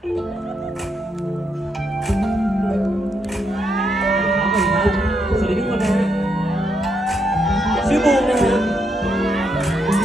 ครับสวัสดีทุกคนนะฮะ ชื่อบูมนะฮะ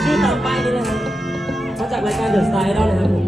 ชื่อตามป้ายนี้นะฮะมาจากรายการเดอะสไตล์แล้วนะครับผม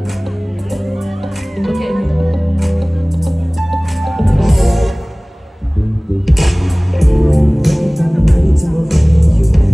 โอเค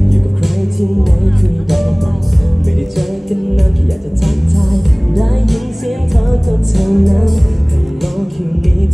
อยู่กับใครที่ไหนคุยได้เปล่าไม่ได้เจอกันนานแค่อยากจะทัก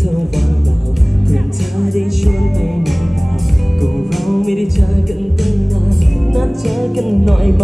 เธอว่าเปล่าเพื่อนเธอได้ชวนไปไหนเปล่าก็เราไม่ได้เจอกันตั้งนานนัดเจอกันหน่อยไหม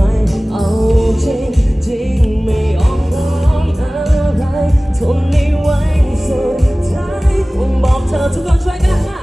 เอาจริงจริงไม่ออกร้องอะไรทนไม่ไหวสุดท้ายต้องบอกเธอทุกคนช่วยกันนะ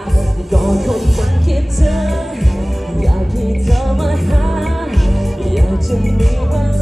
ก่อนคนมันคิดถึงอยากให้เธอมาหาอยากจะมีเวลา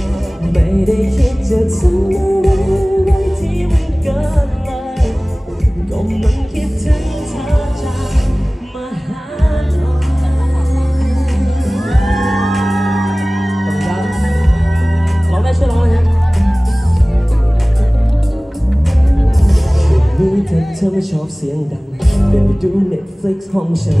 ธอเธอไม่ชอบเสียงดังเดินไปดู Netflix ห้องฉัน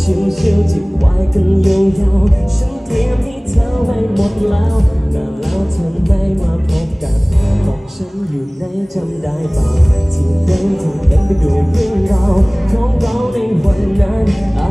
ชิวชิวๆจิบไวน์กันยาวๆฉันเตรียมให้เธอไว้หมดแล้วนานแล้วเธอไม่มาพบกันบอกฉันอยู่ไหนจำได้เปล่าที่เดินเธอเต็มไปด้วยเรื่องราวของเราในวันนั้นเอา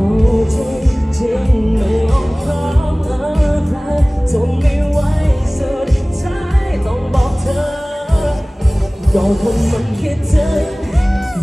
จริงจริงไม่ออกพร้อมอะไรทนไม่ไหวสุดท้ายต้องบอกเธอก็คนมันคิดถึงอ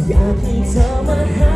อยากให้เธอมาหา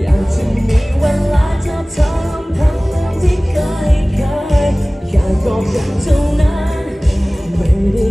อยากจะมีเวลาจะทำทั้งเหมือนที่เคยเคยแค่กอดกันเท่านั้นไม่ได้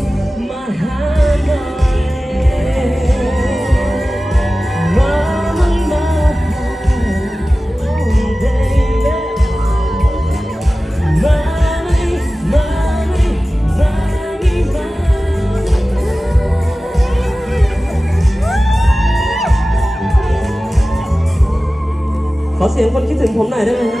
เสียงคนคิดถึงผมหน่อยได้ไหมฮะ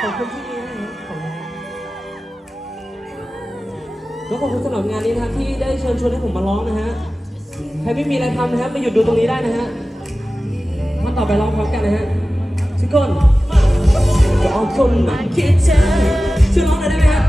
ขอบคุณที่มีให้ขอบคุณครับก็ขอบคุณสำหรับงานนี้นะครับที่ได้เชิญชวนให้ผมมาร้องนะฮะใครไม่มีอะไรทำนะครับมาหยุดดูตรงนี้ได้นะฮะมาต่อไปร้องพร้อมกันนะฮะทุกคนก็คนมันคิดถึงช่วยร้องหน่อยได้ไหมครับ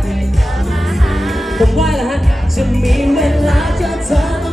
ผมไหว้แล้วฮะจะมีเวลาเจอเธอ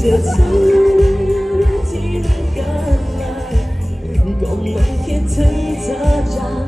คิดจะทำอะไรอะไรที่มันเกินเลยก็มันคิดถึงเธอจาก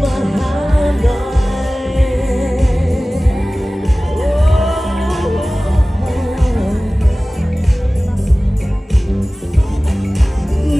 มาหาหน่อย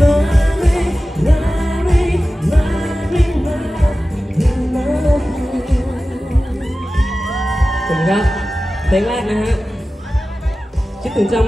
มาเลยมาเลยมาเลยมามา ขอบคุณครับเพลงแรกนะฮะ คิดถึงจัง